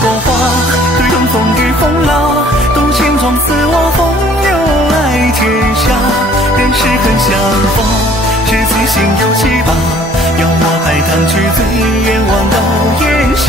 过花，对等风雨风浪，动情从此我风流爱天下。人世很相逢，知己心有七八，邀我海棠去醉，眼望到檐下。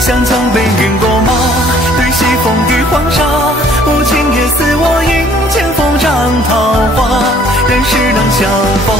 湘江北云过马，对西风雨黄沙，无情也似我迎剑锋斩桃花。人世能相逢，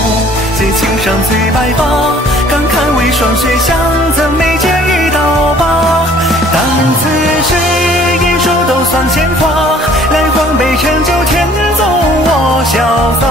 书都算铅华，来换杯陈酒，天纵我潇洒。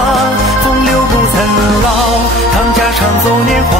风流不曾老，唐家常作年华，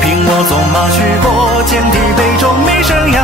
凭我纵马去过剑地杯中没生涯。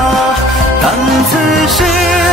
但此时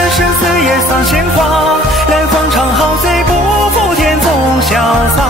生死也算鲜花，来换场好醉不负天纵潇洒。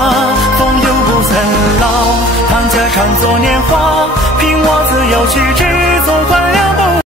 风流不曾老，唐家常作年华，凭我自由去。